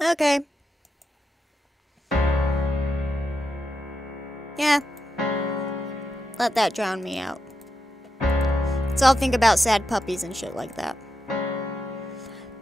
Okay. Yeah. Let that drown me out. So I'll think about sad puppies and shit like that.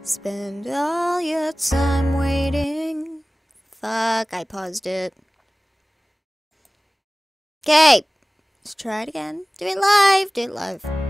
Spend all your time waiting. Fuck, I paused it. Okay. Let's try it again. Do it live. Do it live.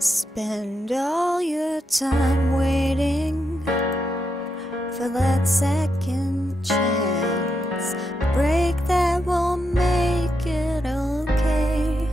Spend all your time waiting for that second chance. Break that will make it okay.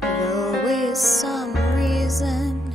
But always some reason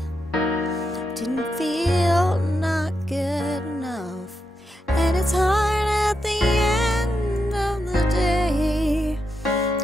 didn't feel not good enough. And it's hard at the end of the day.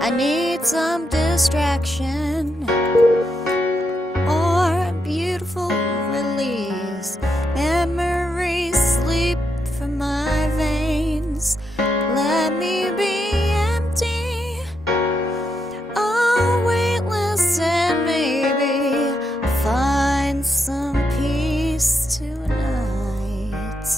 I need some distraction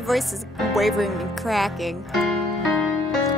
My voice is wavering and cracking.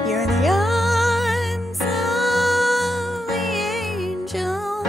You're in the arms of the angel.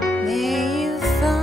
May you find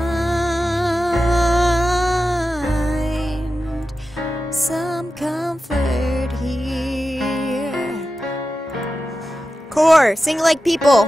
some comfort here. Core, sing like people.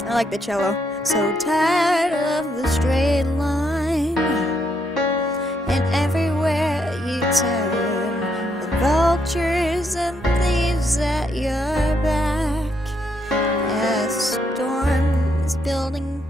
I like the cello. So tired of the straight building,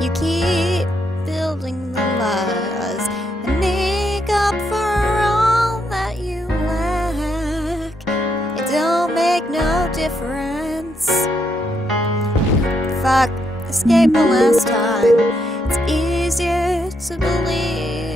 you keep building the lies and make up for all that you lack. It don't make no difference. Fuck, escape the last time. It's easier to believe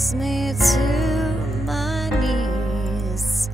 brings me to my knees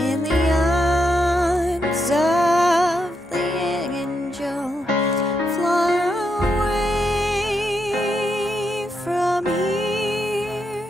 in the arms of the angel. Fly away from here,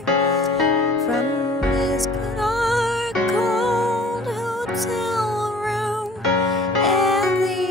from this dark, cold hotel room, and the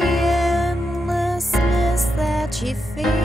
endlessness that you feel.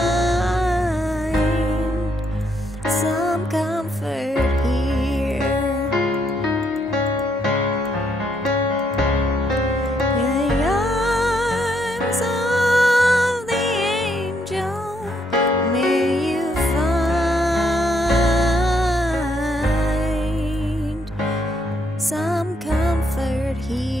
Here.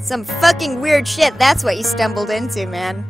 Some fucking weird shit, that's what you stumbled into, man.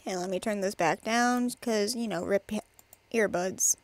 Okay, let me turn this back down because, you know, rip earbuds.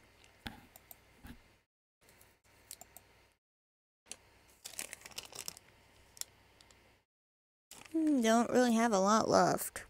Hmm, don't really have a lot left.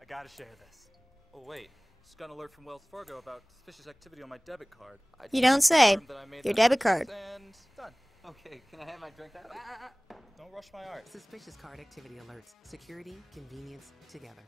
I gotta share this. Oh wait, Just got an alert from Wells Fargo about suspicious activity on my debit card. I You don't say. confirmed that I made Your debit card. And done. Okay, can I have my drink now? Ah, ah, ah. Don't rush my art. Suspicious card activity alerts. Security, convenience, together.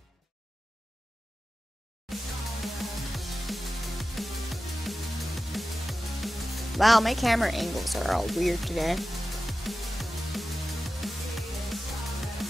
Wow, my camera angles are all weird today.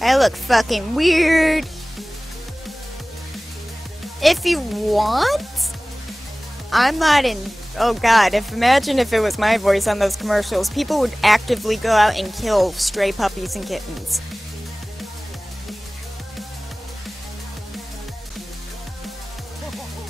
I look fucking weird. If you want, I'm not in. Oh god, if imagine if it was my voice on those commercials, people would actively go out and kill stray puppies and kittens.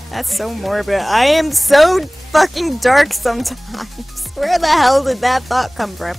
That's so morbid. I am so fucking dark sometimes. Where the hell did that thought come from?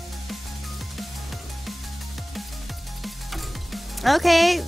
Okay.